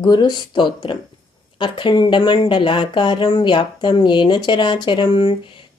गुरुस्तोत्रम् अखण्डमण्डलाकारं व्याप्तं येन चराचरं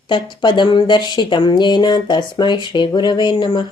तत्पदं दर्शितं येन तस्मै श्रीगुरवे नमः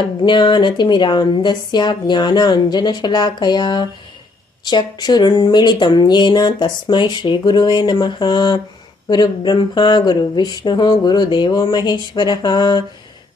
अज्ञानतिमिरान्धस्य ज्ञानाञ्जनशलाकया चक्षुरुन्मिलितं येन तस्मै श्रीगुरुवे नमः गुरुब्रह्मा गुरुविष्णुः गुरुदेवो महेश्वरः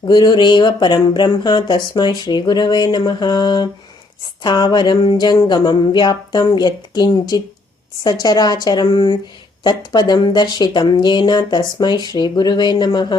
गुरुरेव परं ब्रह्म तस्मै श्रीगुरवे नमः स्थावरं जङ्गमं व्याप्तं यत्किञ्चित् सचराचरं तत्पदं दर्शितं येन तस्मै श्रीगुरुवे नमः।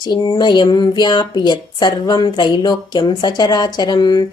चिन्मयं व्यापि यत्सर्वं त्रैलोक्यं सचराचरं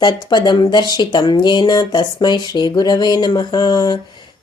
तत्पदं दर्शितं येन तस्मै श्रीगुरवे नमः।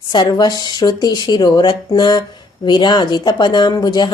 सर्वश्रुतिशिरोरत्नविराजितपदाम्बुजः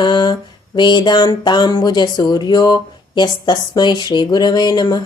वेदान्ताम्बुजसूर्यो यस्तस्मै श्रीगुरवे नमः।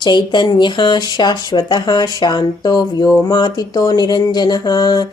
चैतन्यः शाश्वतः शान्तो व्योमातितो निरञ्जनः।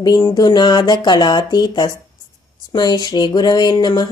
बिन्दुनादकलातीतस्मै श्रीगुरवे नमः।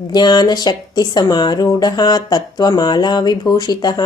ज्ञानशक्तिसमारूढः तत्त्वमालाविभूषितः।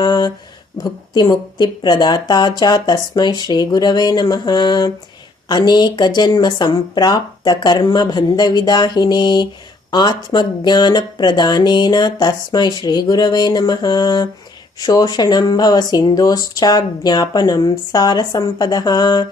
भुक्तिमुक्तिप्रदाता च तस्मै श्रीगुरवे नमः। अनेकजन्मसम्प्राप्तकर्मबन्धविदाहिने आत्मज्ञानप्रदानेन तस्मै श्रीगुरवे नमः। शोषणं भवसिन्धोश्चाज्ञापनं सारसम्पदः।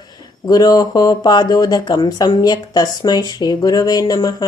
गुरोः पादोदकं सम्यक् तस्मै श्रीगुरवे नमः।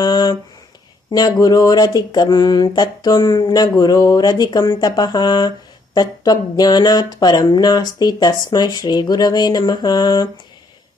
न गुरोरधिकं तत्त्वं न गुरोरधिकं तपः। तत्त्वज्ञानात् परं नास्ति तस्मै श्रीगुरवे नमः।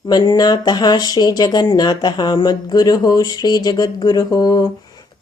मन्नाथः श्रीजगन्नाथः मद्गुरुः श्रीजगद्गुरुः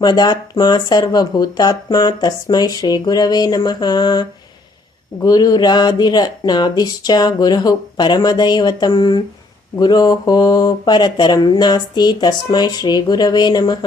मदात्मा सर्वभूतात्मा तस्मै श्रीगुरवे नमः। गुरुरादिरनादिश्च गुरुः परमदैवतं गुरोः परतरं नास्ति तस्मै श्रीगुरवे नमः।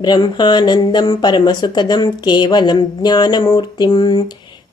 ब्रह्मानन्दं परमसुखदं केवलं ज्ञानमूर्तिं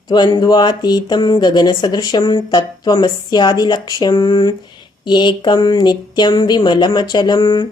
द्वन्द्वातीतं गगनसदृशं तत्त्वमस्यादिलक्ष्यम्। एकं नित्यं विमलमचलम्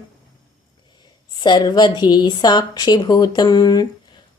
सर्वधी साक्षिभूतं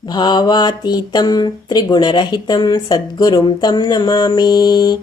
भावातीतं त्रिगुणरहितं सद्गुरुं तं नमामि।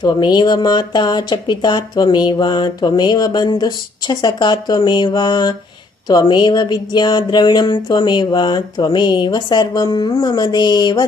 त्वमेव माता च पिता त्वमेव त्वमेव बन्धुश्च सखा त्वमेव त्वमेव विद्या द्रविणं त्वमेव त्वमेव सर्वं मम देव